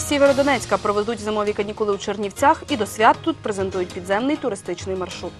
із Сєвєродонецька проведуть зимові канікули у Чернівцях і до свят тут презентують підземний туристичний маршрут.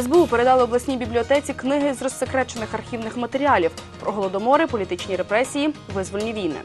СБУ передали обласній бібліотеці книги з розсекречених архівних матеріалів про голодомори, політичні репресії, визвольні війни.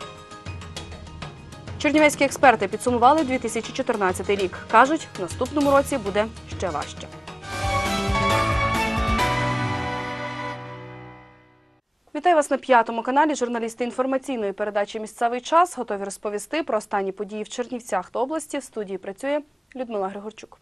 Чернівецькі експерти підсумували 2014 рік. Кажуть, в наступному році буде ще важче. Вітаю вас на п'ятому каналі. Журналісти інформаційної передачі Місцевий час готові розповісти про останні події в Чернівцях та області. В студії працює Людмила Григорчук.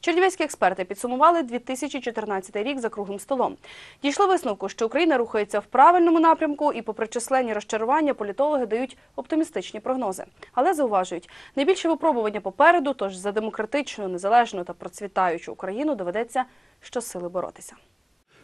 Чернівецькі експерти підсумували 2014 рік за круглим столом. Дійшли висновку, що Україна рухається в правильному напрямку, і, попри численні розчарування, політологи дають оптимістичні прогнози. Але зауважують, найбільше випробування попереду, тож за демократичну, незалежну та процвітаючу Україну доведеться щосили боротися.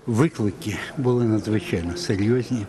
Виклики були надзвичайно серйозні.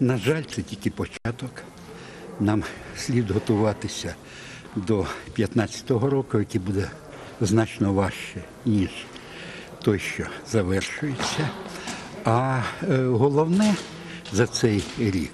На жаль, це тільки початок. Нам слід готуватися до 2015 року, який буде значно важче, ніж той, що завершується. А е, головне за цей рік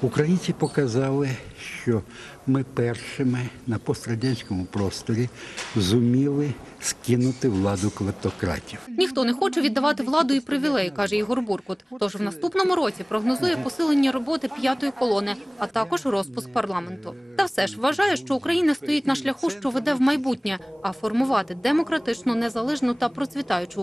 українці показали, що ми першими на пострадянському просторі зуміли скинути владу клептократів. Ніхто не хоче віддавати владу і привілеї, каже Ігор Буркут. Тож в наступному році прогнозує посилення роботи п'ятої колони, а також розпуск парламенту. Та все ж вважає, що Україна стоїть на шляху, що веде в майбутнє. А формувати демократичну, незалежну та процвітаючу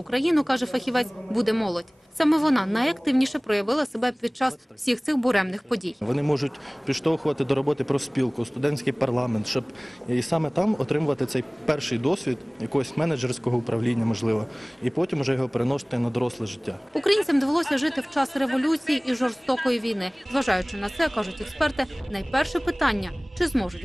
Україну, каже фахівець, буде молодь. Саме вона найактивніше проявила себе під час всіх цих буремних подій. Вони можуть підштовхувати до роботи профспілку, студентський парламент, щоб і саме там отримувати цей перший досвід якогось менеджерського управління, можливо, і потім вже його переносити на доросле життя. Українцям довелося жити в час революції і жорстокої війни. Зважаючи на це, кажуть експерти, найперше питання: чи зможуть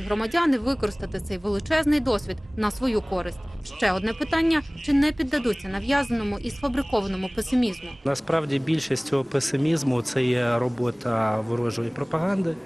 громадяни використати цей величезний досвід на свою користь? Ще одне питання: чи не піддадуться нав'язаному і сфабрикованому песимізму? Насправді більшість цього песимізму це є робота ворожої пропаганди.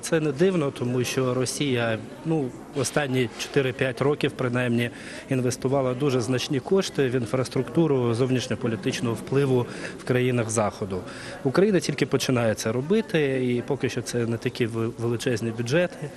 Це не дивно, тому що Росія ну останні 4-5 років принаймні інвестувала дуже значні кошти в інфраструктуру зовнішньополітичного впливу в країнах заходу. Україна тільки починає це робити, і поки що це не такі ве- величезні бюджети.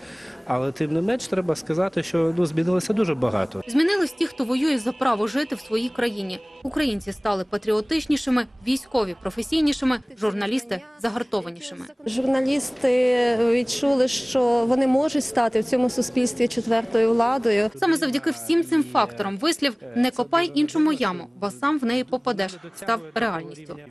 Але тим не менш треба сказати, що ну змінилося дуже багато. Змінились ті, хто воює за право жити в своїй країні. Українці стали патріотичнішими, військові професійнішими, журналісти загартованішими. Журналісти відчули, що вони можуть стати в цьому суспільстві четвертою владою. Саме завдяки всім цим факторам вислів не копай іншому яму, бо сам в неї попадеш. Став реальністю.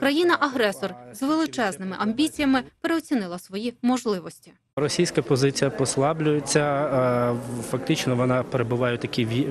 Країна-агресор з величезними амбіціями переоцінила свої можливості. Російська позиція послаблюється. е, Фактично вона перебуває у такій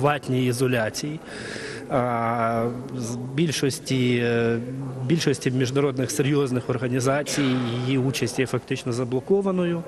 ватній ізоляції. Більшості, е, більшості міжнародних серйозних організацій її участь є фактично заблокованою.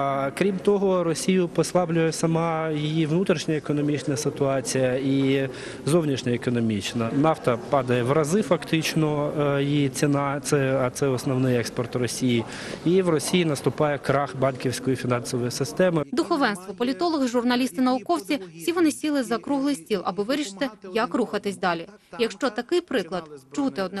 Крім того, Росію послаблює сама її внутрішня економічна ситуація і зовнішня економічна. Нафта падає в рази, фактично е, її ціна, це, а це основний експорт Росії. І в Росії наступає крах банківської фінансової системи. Духовенство, політологи, журналісти, науковці всі вони сіли за круглий стіл, аби вирішити, як рухатись далі. Якщо такий приклад чути одне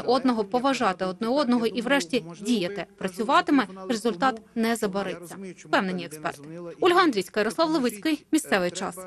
одного, поважати одне одного і, врешті, діяти, працюватиме, результат не забариться. Впевнені експерти. Ольга Андрійська, Ярослав Левицький. Місцевий час.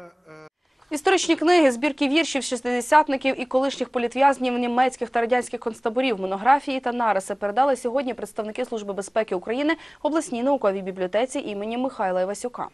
Історичні книги, збірки віршів шістидесятників і колишніх політв'язнів німецьких та радянських концтаборів, монографії та нариси передали сьогодні представники Служби безпеки України обласній науковій бібліотеці імені Михайла Івасюка.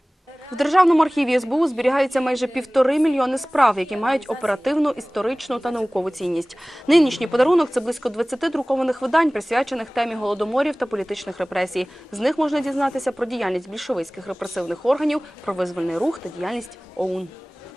В Державному архіві СБУ зберігаються майже півтори мільйони справ, які мають оперативну, історичну та наукову цінність. Нинішній подарунок це близько 20 друкованих видань, присвячених темі голодоморів та політичних репресій. З них можна дізнатися про діяльність більшовицьких репресивних органів, про визвольний рух та діяльність ОУН.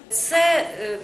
Це е,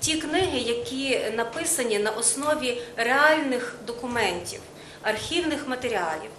ті книги, які написані на основі реальних документів. Архівних матеріалів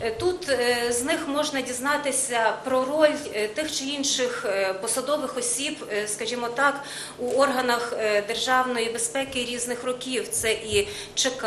Е, тут е, з них можна дізнатися про роль е, тих чи інших посадових осіб, скажімо так, у органах державної безпеки різних років. Це і ЧК,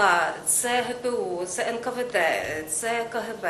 це ГПУ, це НКВД, це КГБ.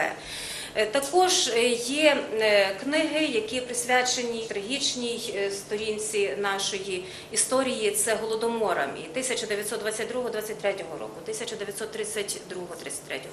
Е, Також е, є е, книги, які присвячені трагічній сторінці нашої історії. Це голодоморам і 1922-23 року, 1932-33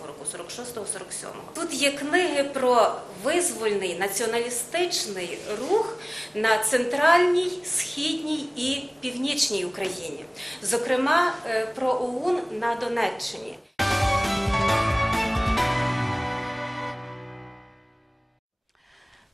року, 46-47. Тут є книги про визвольний націоналістичний рух на центральній, східній і північній Україні, зокрема про ОУН на Донеччині. –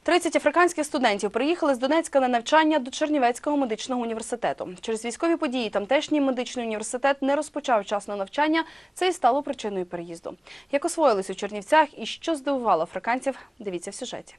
30 африканських студентів приїхали з Донецька на навчання до Чернівецького медичного університету. Через військові події тамтешній медичний університет не розпочав вчасно навчання. Це і стало причиною переїзду. Як освоїлись у Чернівцях і що здивувало африканців, дивіться в сюжеті.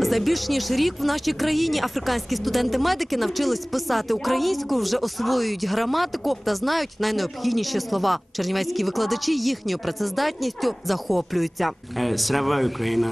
За більш ніж рік в нашій країні африканські студенти-медики навчились писати українською, вже освоюють граматику та знають найнеобхідніші слова. Чернівецькі викладачі їхньою працездатністю захоплюються. Е, Слава Україна,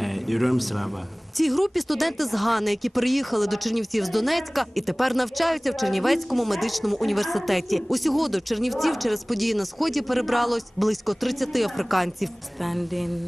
е, Героям слава. Цій групі студенти з Гани, які переїхали до Чернівців з Донецька і тепер навчаються в Чернівецькому медичному університеті. Усього до Чернівців через події на сході перебралось близько 30 африканців.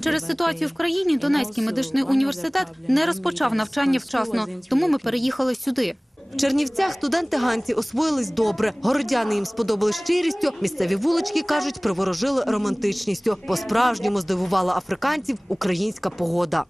Через ситуацію в країні Донецький медичний університет не розпочав навчання вчасно, тому ми переїхали сюди. В Чернівцях студенти ганці освоїлись добре. Городяни їм сподобали щирістю. Місцеві вулички кажуть, приворожили романтичністю. По-справжньому здивувала африканців українська погода.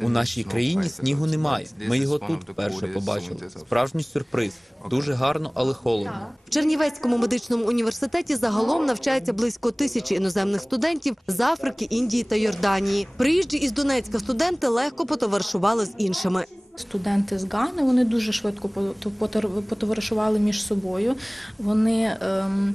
У нашій країні снігу немає. Ми його тут вперше побачили. Справжній сюрприз. Дуже гарно, але холодно. В Чернівецькому медичному університеті загалом навчається близько тисячі іноземних студентів з Африки, Індії та Йорданії. Приїжджі із Донецька студенти легко потоваришували з іншими. Студенти з Гани вони дуже швидко пото- потоваришували між собою. Вони, ем,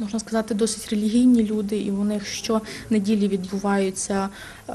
можна сказати, досить релігійні люди, і у них щонеділі відбуваються е,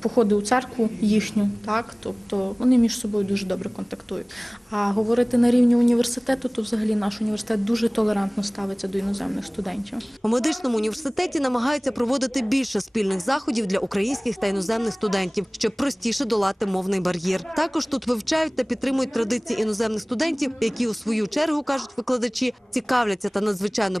походи у церкву їхню, так тобто вони між собою дуже добре контактують. А говорити на рівні університету, то взагалі наш університет дуже толерантно ставиться до іноземних студентів. У медичному університеті намагаються проводити більше спільних заходів для українських та іноземних студентів, щоб простіше долати мовний бар'єр. Також тут вивчають та підтримують традиції іноземних студентів, які у свою чергу кажуть викладачі, цікавляться та надзвичайно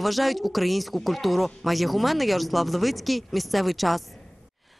поважають українську культуру. Має гумена Ярослав Левицький. Місцевий час.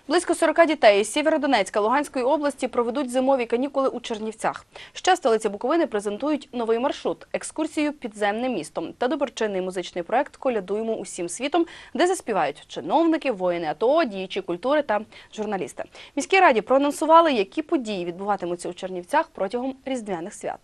Близько 40 дітей із Сєвєродонецька Луганської області проведуть зимові канікули у Чернівцях. Ще столиці Буковини презентують новий маршрут – екскурсію підземним містом та доброчинний музичний проект «Колядуємо усім світом», де заспівають чиновники, воїни АТО, діячі культури та журналісти. Міській раді проанонсували, які події відбуватимуться у Чернівцях протягом різдвяних свят.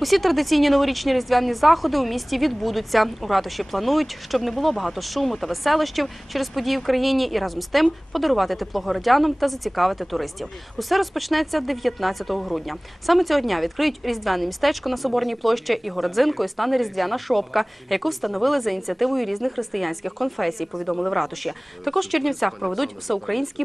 Усі традиційні новорічні різдвяні заходи у місті відбудуться. У ратуші планують, щоб не було багато шуму та веселощів через події в країні і разом з тим подарувати тепло городянам та зацікавити туристів. Усе розпочнеться 19 грудня. Саме цього дня відкриють різдвяне містечко на Соборній площі і городзинкою стане різдвяна шопка, яку встановили за ініціативою різних християнських конфесій, повідомили в ратуші. Також в Чернівцях проведуть всеукраїнський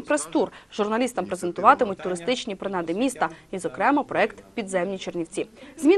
прес-тур. Журналістам презентуватимуть туристичні принади міста і, зокрема, проект Підземні Чернівці.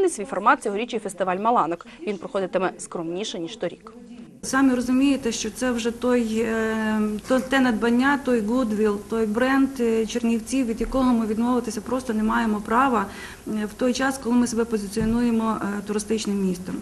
Змінить свій формат цьогорічний фестиваль Маланок. Він проходитиме скромніше ніж торік. Самі розумієте, що це вже той, е, то, те надбання, той гудвіл, той бренд е, Чернівців, від якого ми відмовитися просто не маємо права е, в той час, коли ми себе позиціонуємо туристичним містом.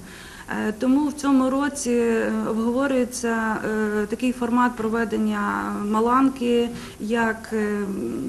Е, Тому в цьому році е, обговорюється е, такий формат проведення маланки, як,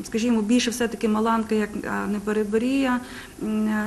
скажімо, більше все-таки маланка, як не переборія,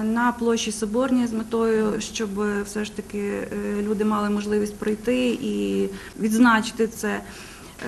на площі Соборній з метою, щоб все ж таки люди мали можливість прийти і відзначити це.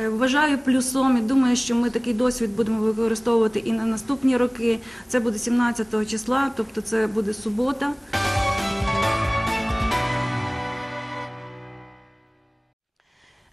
Вважаю плюсом і думаю, що ми такий досвід будемо використовувати і на наступні роки. Це буде 17 числа, тобто це буде субота.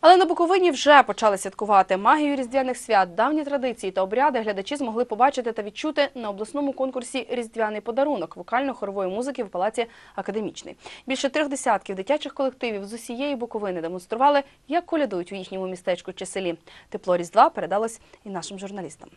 Але на Буковині вже почали святкувати магію різдвяних свят. Давні традиції та обряди глядачі змогли побачити та відчути на обласному конкурсі Різдвяний подарунок вокально-хорової музики в палаці Академічний. Більше трьох десятків дитячих колективів з усієї Буковини демонстрували, як колядують у їхньому містечку чи селі. Тепло Різдва передалось і нашим журналістам.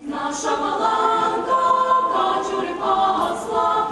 Наша маланка качури пасла,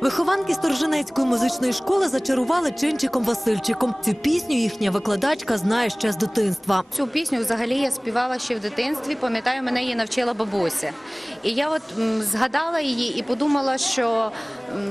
Вихованки Сторженецької музичної школи зачарували чинчиком Васильчиком. Цю пісню їхня викладачка знає ще з дитинства. Цю пісню взагалі я співала ще в дитинстві. Пам'ятаю, мене її навчила бабуся. І я от згадала її і подумала, що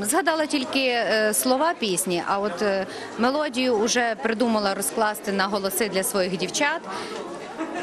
згадала тільки е, слова пісні, а от е, мелодію вже придумала розкласти на голоси для своїх дівчат.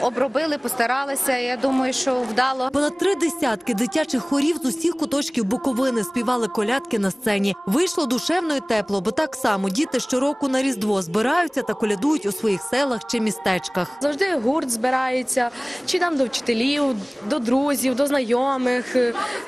Обробили, постаралися. Я думаю, що вдало. Понад три десятки дитячих хорів з усіх куточків Буковини співали колядки на сцені. Вийшло душевно і тепло, бо так само діти щороку на Різдво збираються та колядують у своїх селах чи містечках. Завжди гурт збирається, чи там до вчителів, до друзів, до знайомих.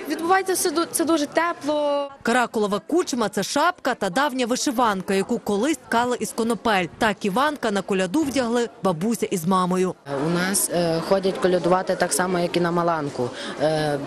Відбувається все це дуже тепло. Каракулова кучма це шапка та давня вишиванка, яку колись ткали із конопель. Так Іванка на коляду вдягли бабуся із мамою. Нас е, ходять колядувати так само, як і на Маланку. Е, е,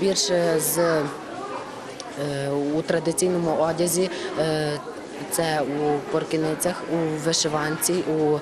більше з у традиційному одязі. Це у поркіницях, у вишиванці, у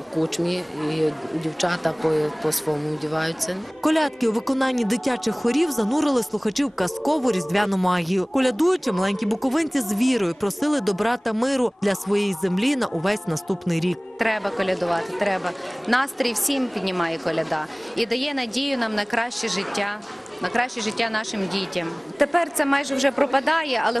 кучмі. І дівчата по, по своєму вдіваються. Колядки у виконанні дитячих хорів занурили слухачів казкову різдвяну магію. Колядуючи, маленькі буковинці з вірою просили добра та миру для своєї землі на увесь наступний рік. Треба колядувати, треба. Настрій всім піднімає коляда і дає надію нам на краще життя. На краще життя нашим дітям. Тепер це майже вже пропадає, але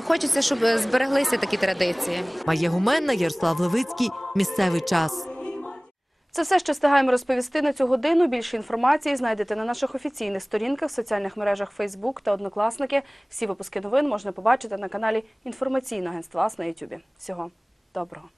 хочеться, щоб збереглися такі традиції. Майя Гуменна, Ярослав Левицький. Місцевий час. Це все, що встигаємо розповісти на цю годину. Більше інформації знайдете на наших офіційних сторінках соціальних мережах Facebook та Однокласники. Всі випуски новин можна побачити на каналі інформаційного агентства на YouTube. Всього доброго.